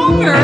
longer.